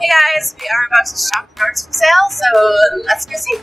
Hey guys, we are about to shop the Nordstrom sale, so let's go see.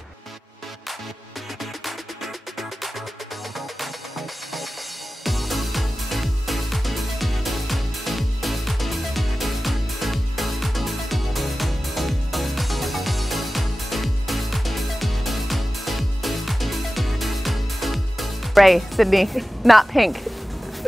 Gray, Sydney, not pink.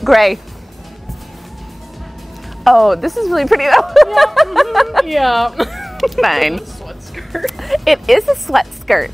Gray. Oh, this is really pretty though. Yeah. Mm-hmm, fine. Sweat skirt. It is a sweat skirt.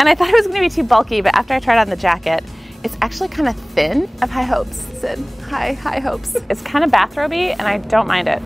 And I thought it was gonna be too bulky, but after I tried on the jacket, it's actually kind of thin. I have high hopes, Sid. High, high hopes. It's kind of bathroby and I don't mind it.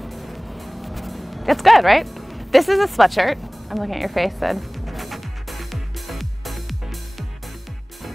It's good, right? This is a sweatshirt. I'm looking at your face, Sid.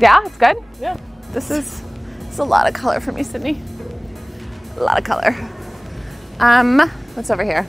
Yeah, it's good. Yeah. This is it's a lot of color for me, Sydney. A lot of color. Um, what's over here?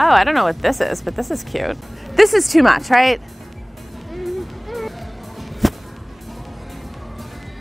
Oh, I don't know what this is, but this is cute. This is too much, right?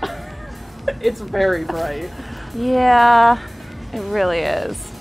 It's very bright. Yeah, it really is.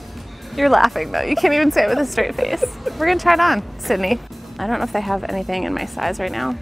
You're laughing though. You can't even say it with a straight face. We're gonna try it on, Sydney. I don't know if they have anything in my size right now.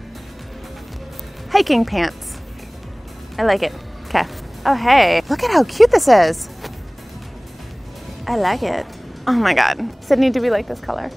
Hiking pants. I like it. Okay. Oh, hey. Look at how cute this is. I like it. Oh my God. Sydney, do we like this color?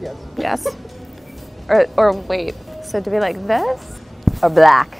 Yes. Yes. or, or wait. So do we like this or black?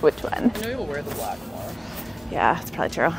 Which one? I know you'll wear the black more. Yeah, it's probably true.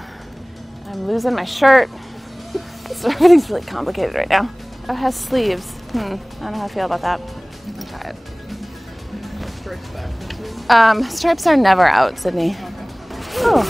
I'm losing my shirt. So everything's really complicated right now. Oh, it has sleeves. Hmm. I don't know how I feel about that. I'll try it. Stripes back. Um, stripes are never out, Sydney. Oh,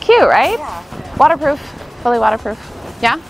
cute, right? Yeah. Waterproof, fully waterproof. Yeah.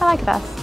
I like this.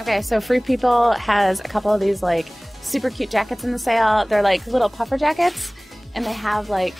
Okay, so Free People has a couple of these like super cute jackets in the sale. They're like little puffer jackets and they have like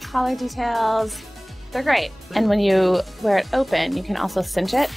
collar details. They're great. And when you wear it open, you can also cinch it.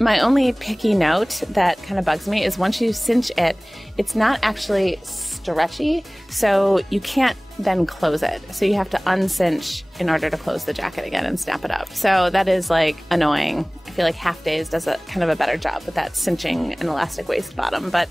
My only picky note that kind of bugs me is once you cinch it, it's not actually stretchy, so you can't then close it. So you have to uncinch in order to close the jacket again and snap it up. So that is like annoying. I feel like Halfdays does a kind of a better job with that cinching an elastic waist bottom, but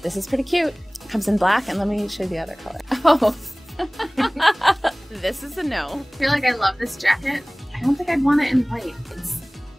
this is pretty cute. Comes in black, and let me show you the other color. Oh, this is a no. I feel like I love this jacket. I don't think I'd want it in white. It's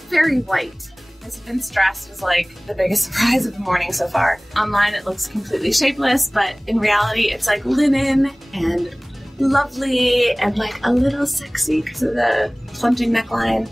very white. This Vince dress was like the biggest surprise of the morning so far. Online it looks completely shapeless, but in reality it's like linen and lovely and like a little sexy because of the plunging neckline.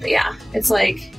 But yeah, it's like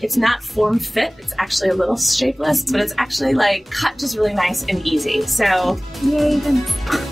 it's not form fit. It's actually a little shapeless, but it's actually like cut just really nice and easy. So yay.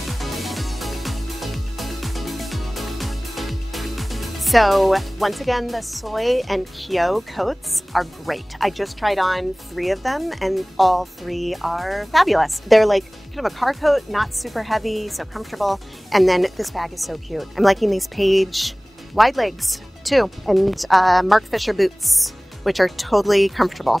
So once again, the Soia & Kyo coats are great. I just tried on three of them and all three are fabulous. They're like kind of a car coat, not super heavy, so comfortable. And then this bag is so cute. I'm liking these Paige wide legs too, and uh, Marc Fisher boots, which are totally comfortable.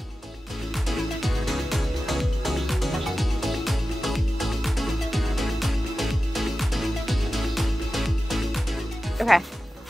Okay,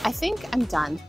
I think I'm done.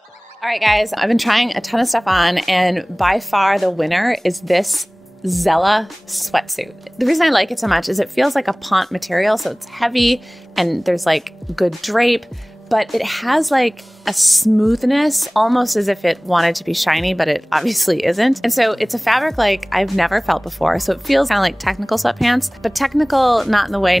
All right, guys, I've been trying a ton of stuff on, and by far the winner is this Zella sweatsuit. The reason I like it so much is it feels like a ponte material, so it's heavy and there's like good drape, but it has like a smoothness almost as if it wanted to be shiny, but it obviously isn't. And so it's a fabric like I've never felt before. So it feels kind of like technical sweatpants, but technical not in the way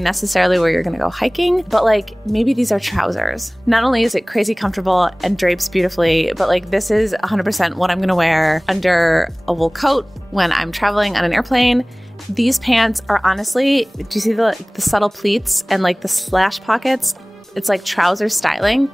necessarily where you're gonna go hiking, but like maybe these are trousers. Not only is it crazy comfortable and drapes beautifully, but like this is 100% what I'm gonna wear under a wool coat when I'm traveling on an airplane. These pants are honestly, do you see the, the subtle pleats and like the slash pockets? It's like trouser styling.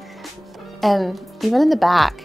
And even in the back,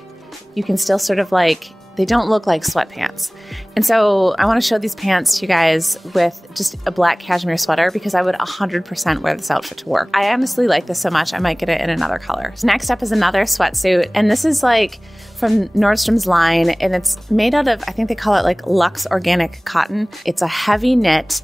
you can still sort of like, they don't look like sweatpants. And so I want to show these pants to you guys with just a black cashmere sweater because I would 100% wear this outfit to work. I honestly like this so much, I might get it in another color. Next up is another sweatsuit. And this is like from Nordstrom's line, and it's made out of, I think they call it like Luxe Organic Cotton. It's a heavy knit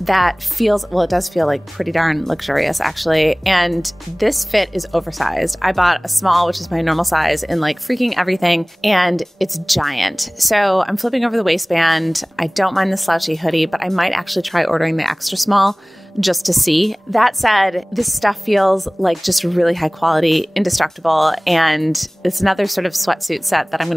that feels well it does feel like pretty darn luxurious actually. And this fit is oversized. I bought a small which is my normal size in like freaking everything and it's giant. So i'm flipping over the waistband. I don't mind the slouchy hoodie but i might actually try ordering the extra small just to see. That said, this stuff feels like just really high quality, indestructible, and it's another sort of sweatsuit set that I'm going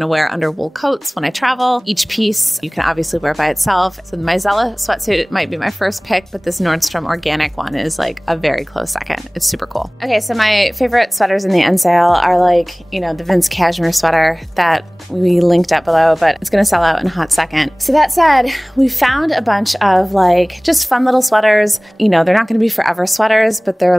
to wear under wool coats when I travel. Each piece you can obviously wear by itself. So my Zella sweatsuit might be my first pick, but this Nordstrom organic one is like a very close second. It's super cool. Okay, so my favorite sweaters in the NSALE are like, you know, the Vince cashmere sweater that we linked up below, but it's going to sell out in a hot second. So that said, we found a bunch of like just fun little sweaters. You know, they're not going to be forever sweaters, but they're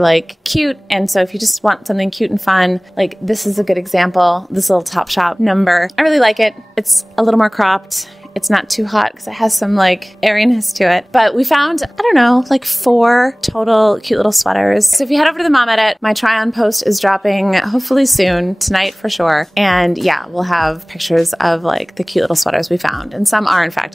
like cute. And so if you just want something cute and fun, like this is a good example. This little Topshop number. I really like it. It's a little more cropped. It's not too hot because it has some like airiness to it. But we found, I don't know, like four total cute little sweaters. So if you head over to the Mom Edit, my try on post is dropping hopefully soon, tonight for sure. And yeah, we'll have pictures of like the cute little sweaters we found. And some are in fact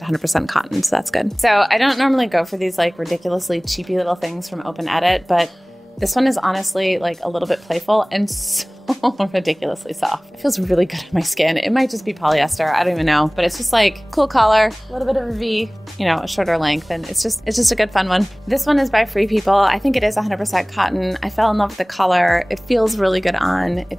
100% cotton, so that's good. So I don't normally go for these like ridiculously cheapy little things from Open Edit, but this one is honestly like a little bit playful and so ridiculously soft. It feels really good on my skin. It might just be polyester. I don't even know, but it's just like cool collar, a little bit of a V, you know, a shorter length, and it's just it's just a good fun one. This one is by Free People. I think it is 100% cotton. I fell in love with the color. It feels really good on. It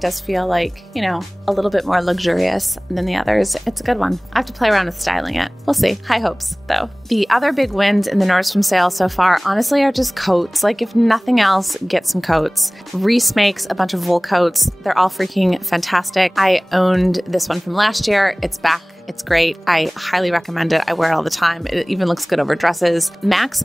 does feel like you know a little bit more luxurious than the others. It's a good one. I have to play around with styling it. We'll see. High hopes though. The other big wins in the Nordstrom sale so far, honestly, are just coats. Like if nothing else, get some coats. Reiss makes a bunch of wool coats. They're all freaking fantastic. I owned this one from last year. It's back it's great. I highly recommend it. I wear it all the time. It even looks good over dresses. Max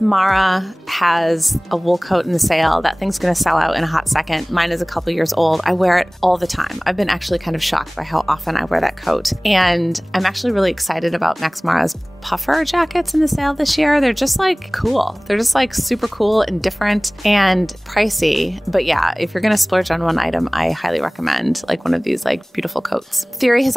Mara has a wool coat in the sale. That thing's going to sell out in a hot second. Mine is a couple years old. I wear it all the time. I've been actually kind of shocked by how often I wear that coat. And I'm actually really excited about Max Mara's puffer jackets in the sale this year. They're just like cool. They're just like super cool and different and pricey. But yeah, if you're going to splurge on one item, I highly recommend like one of these like beautiful coats. Theory has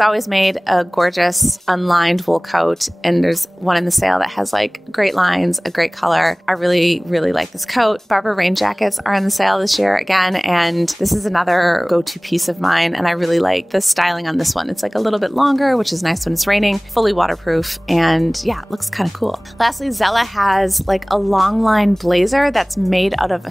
always made a gorgeous unlined wool coat, and there's one in the sale that has like great lines, a great color. I really, really like this coat. Barbour rain jackets are in the sale this year again, and this is another go to piece of mine. And I really like the styling on this one. It's like a little bit longer, which is nice when it's raining, fully waterproof, and yeah, it looks kind of cool. Lastly, Zella has like a long line blazer that's made out of a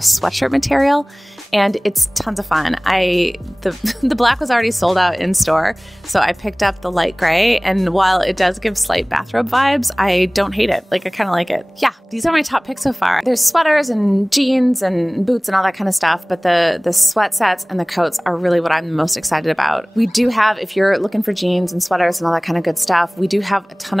sweatshirt material and it's tons of fun. I the the black was already sold out in store, so I picked up the light gray and while it does give slight bathrobe vibes, I don't hate it. Like I kind of like it. Yeah, these are my top picks so far. There's sweaters and jeans and boots and all that kind of stuff, but the the sweat sets and the coats are really what I'm most excited about. We do have if you're looking for jeans and sweaters and all that kind of good stuff, we do have a ton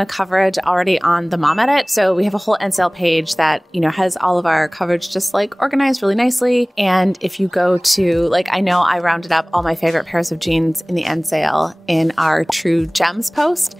of coverage already on the Mom Edit. So we have a whole NSALE page that, you know, has all of our coverage just like organized really nicely. And if you go to, like, I know I rounded up all my favorite pairs of jeans in the NSALE in our True Gems post.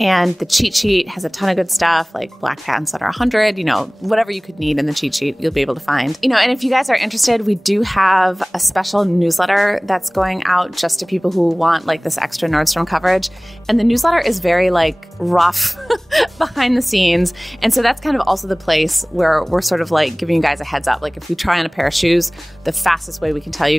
And the cheat sheet has a ton of good stuff like black patents that are 100, you know, whatever you could need in the cheat sheet, you'll be able to find. You know, and if you guys are interested, we do have a special newsletter that's going out just to people who want like this extra Nordstrom coverage. And the newsletter is very like rough behind the scenes. And so that's kind of also the place where we're sort of like giving you guys a heads up. Like if we try on a pair of shoes, the fastest way we can tell you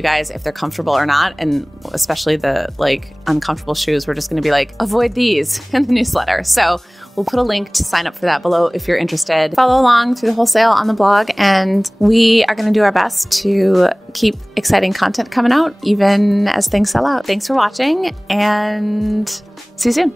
guys if they're comfortable or not, and especially the like uncomfortable shoes, we're just going to be like, avoid these in the newsletter newsletter. So we'll put a link to sign up for that below if you're interested. Follow along through the whole sale on the blog, and we are going to do our best to keep exciting content coming out even as things sell out. Thanks for watching, and see you soon.